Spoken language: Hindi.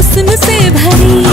हुस्न से भरी।